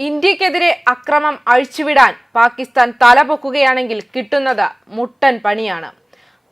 ഇന്ത്യക്കെതിരെ അക്രമം അഴിച്ചുവിടാൻ പാകിസ്ഥാൻ തലപൊക്കുകയാണെങ്കിൽ കിട്ടുന്നത് മുട്ടൻ പണിയാണ്.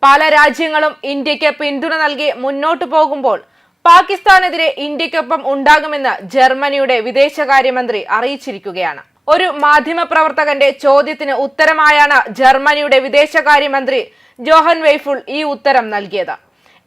പല രാജ്യങ്ങളും ഇന്ത്യയ്ക്ക് പിന്തുണ നൽകി മുന്നോട്ടു പോകുമ്പോൾ പാകിസ്ഥാനെതിരെ ഇന്ത്യക്കൊപ്പം ഉണ്ടാകുമെന്ന് ജർമ്മനിയുടെ വിദേശകാര്യമന്ത്രി അറിയിച്ചിരിക്കുകയാണ്. ഒരു മാധ്യമപ്രവർത്തകന്റെ ചോദ്യത്തിന് ഉത്തരമായാണ് ജർമ്മനിയുടെ വിദേശകാര്യമന്ത്രി ജോഹൻ വെയ്ഫുൾ ഈ ഉത്തരം നൽകിയത്.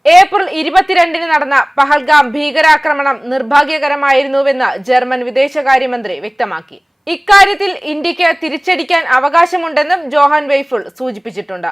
ഏപ്രിൽ ഇരുപത്തിരണ്ടിന് നടന്ന പഹൽഗാം ഭീകരാക്രമണം നിർഭാഗ്യകരമായിരുന്നുവെന്ന് ജർമ്മൻ വിദേശകാര്യമന്ത്രി വ്യക്തമാക്കി. ഇക്കാര്യത്തിൽ ഇന്ത്യയ്ക്ക് തിരിച്ചടിക്കാൻ അവകാശമുണ്ടെന്നും ജോഹാൻ വെയ്ഫുൾ സൂചിപ്പിച്ചിട്ടുണ്ട്.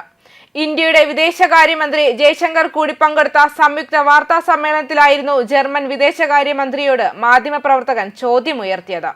ഇന്ത്യയുടെ വിദേശകാര്യമന്ത്രി ജയശങ്കർ കൂടി പങ്കെടുത്ത സംയുക്ത വാർത്താ സമ്മേളനത്തിലായിരുന്നു ജർമ്മൻ വിദേശകാര്യമന്ത്രിയോട് മാധ്യമപ്രവർത്തകൻ ചോദ്യമുയർത്തിയത്.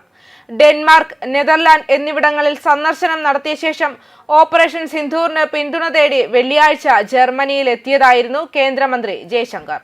ഡെൻമാർക്ക് നെതർലാൻഡ് എന്നിവിടങ്ങളിൽ സന്ദർശനം നടത്തിയ ശേഷം ഓപ്പറേഷൻ സിന്ധൂറിന് പിന്തുണ തേടി വെള്ളിയാഴ്ച ജർമ്മനിയിൽ എത്തിയതായിരുന്നു കേന്ദ്രമന്ത്രി ജയശങ്കർ.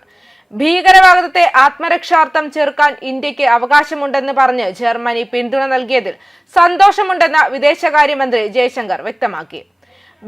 ഭീകരവാദത്തെ ആത്മരക്ഷാർത്ഥം ചെറുക്കാൻ ഇന്ത്യയ്ക്ക് അവകാശമുണ്ടെന്ന് പറഞ്ഞ് ജർമ്മനി പിന്തുണ നൽകിയതിൽ സന്തോഷമുണ്ടെന്ന് വിദേശകാര്യമന്ത്രി ജയശങ്കർ വ്യക്തമാക്കി.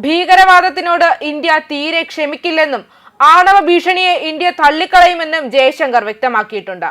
ഭീകരവാദത്തിനോട് ഇന്ത്യ തീരെ ക്ഷമിക്കില്ലെന്നും ആണവ ഭീഷണിയെ ഇന്ത്യ തള്ളിക്കളയുമെന്നും ജയശങ്കർ വ്യക്തമാക്കിയിട്ടുണ്ട്.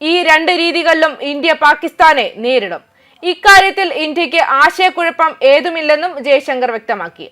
ഈ രണ്ട് രീതികളിലും ഇന്ത്യ പാകിസ്ഥാനെ നേരിടും. ഇക്കാര്യത്തിൽ ഇന്ത്യയ്ക്ക് ആശയക്കുഴപ്പം ഏതുമില്ലെന്നും ജയശങ്കർ വ്യക്തമാക്കി.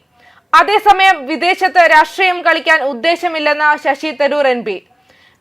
അതേസമയം വിദേശത്ത് രാഷ്ട്രീയം കളിക്കാൻ ഉദ്ദേശമില്ലെന്ന ശശി തരൂർ എം പി.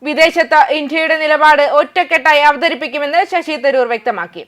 വിദേശത്ത് ഇന്ത്യയുടെ നിലപാട് ഒറ്റക്കെട്ടായി അവതരിപ്പിക്കുമെന്ന് ശശി തരൂർ വ്യക്തമാക്കി.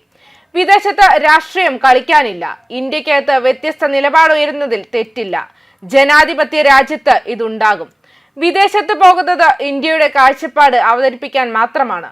വിദേശത്ത് രാഷ്ട്രീയം കളിക്കാനില്ല. ഇന്ത്യക്കകത്ത് വ്യത്യസ്ത നിലപാട് ഉയരുന്നതിൽ തെറ്റില്ല. ജനാധിപത്യ രാജ്യത്ത് ഇതുണ്ടാകും. വിദേശത്ത് പോകുന്നത് ഇന്ത്യയുടെ കാഴ്ചപ്പാട് അവതരിപ്പിക്കാൻ മാത്രമാണ്.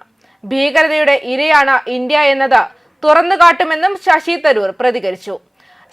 ഭീകരതയുടെ ഇരയാണ് ഇന്ത്യ എന്നത് തുറന്നു കാട്ടുമെന്നും ശശി തരൂർ പ്രതികരിച്ചു.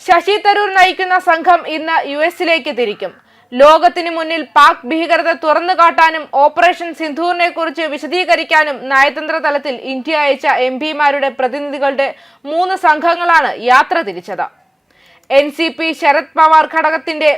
ശശി തരൂർ നയിക്കുന്ന സംഘം ഇന്ന് യു എസിലേക്ക് തിരിക്കും. ലോകത്തിനു മുന്നിൽ പാക് ഭീകരത തുറന്നു കാട്ടാനും ഓപ്പറേഷൻ സിന്ധൂറിനെ കുറിച്ച് വിശദീകരിക്കാനും നയതന്ത്ര തലത്തിൽ ഇന്ത്യ അയച്ച എം പിമാരുടെ പ്രതിനിധികളുടെ മൂന്ന് സംഘങ്ങളാണ് യാത്ര തിരിച്ചത്. N C P Sharad Pawar ഘടകത്തിന്റെ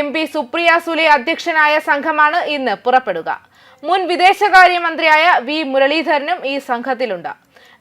എം പി സുപ്രിയ സുലെ അധ്യക്ഷനായ സംഘമാണ് ഇന്ന് പുറപ്പെടുക. മുൻ വിദേശകാര്യമന്ത്രിയായ വി മുരളീധരനും ഈ സംഘത്തിലുണ്ട്.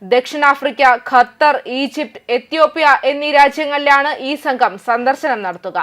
ദക്ഷിണാഫ്രിക്ക ഖത്തർ ഈജിപ്ത് എത്യോപ്യ എന്നീ രാജ്യങ്ങളിലാണ് ഈ സംഘം സന്ദർശനം നടത്തുക.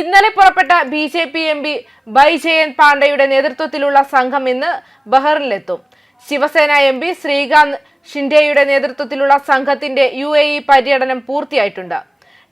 ഇന്നലെ പുറപ്പെട്ട B J P M P Baijayant പാണ്ഡെയുടെ നേതൃത്വത്തിലുള്ള സംഘം ഇന്ന് ബഹറിനിലെത്തും ശിവസേന എം പി ശ്രീകാന്ത് ഷിൻഡെയുടെ നേതൃത്വത്തിലുള്ള സംഘത്തിന്റെ യു എ ഇ പര്യടനം പൂർത്തിയായിട്ടുണ്ട്.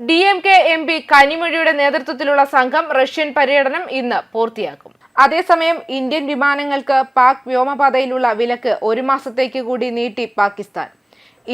D M K M P കനിമൊഴിയുടെ നേതൃത്വത്തിലുള്ള സംഘം റഷ്യൻ പര്യടനം ഇന്ന് പൂർത്തിയാക്കും. അതേസമയം ഇന്ത്യൻ വിമാനങ്ങൾക്ക് പാക് വ്യോമപാതയിലുള്ള വിലക്ക് ഒരു മാസത്തേക്ക് കൂടി നീട്ടി പാകിസ്ഥാൻ.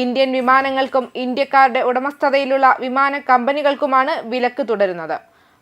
ഇന്ത്യൻ വിമാനങ്ങൾക്കും ഇന്ത്യക്കാരുടെ ഉടമസ്ഥതയിലുള്ള വിമാന കമ്പനികൾക്കുമാണ് വിലക്ക് തുടരുന്നത്.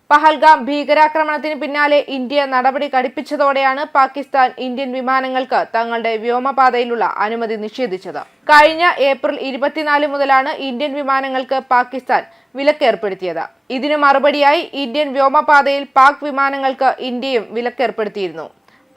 പഹൽഗാം ഭീകരാക്രമണത്തിന് പിന്നാലെ ഇന്ത്യ നടപടി കടുപ്പിച്ചതോടെയാണ് പാകിസ്ഥാൻ ഇന്ത്യൻ വിമാനങ്ങൾക്ക് തങ്ങളുടെ വ്യോമപാതയിലുള്ള അനുമതി നിഷേധിച്ചത്. കഴിഞ്ഞ ഏപ്രിൽ ഇരുപത്തിനാല് മുതലാണ് ഇന്ത്യൻ വിമാനങ്ങൾക്ക് പാകിസ്ഥാൻ വിലക്കേർപ്പെടുത്തിയത്. ഇതിനു മറുപടിയായി ഇന്ത്യൻ വ്യോമപാതയിൽ പാക് വിമാനങ്ങൾക്ക് ഇന്ത്യയും വിലക്കേർപ്പെടുത്തിയിരുന്നു.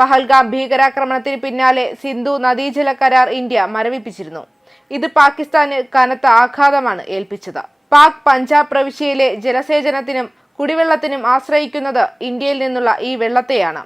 പഹൽഗാം ഭീകരാക്രമണത്തിന് പിന്നാലെ സിന്ധു നദീജല കരാർ ഇന്ത്യ മരവിപ്പിച്ചിരുന്നു. ഇത് പാകിസ്ഥാന് കനത്ത ആഘാതമാണ് ഏൽപ്പിച്ചത്. പാക് പഞ്ചാബ് പ്രവിശ്യയിലെ ജലസേചനത്തിനും കുടിവെള്ളത്തിനും ആശ്രയിക്കുന്നത് ഇന്ത്യയിൽ നിന്നുള്ള ഈ വെള്ളത്തെയാണ്.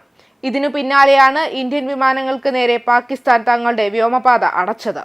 ഇതിനു പിന്നാലെയാണ് ഇന്ത്യൻ വിമാനങ്ങൾക്ക് നേരെ പാകിസ്ഥാൻ തങ്ങളുടെ വ്യോമപാത അടച്ചത്.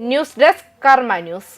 News desk Karma news.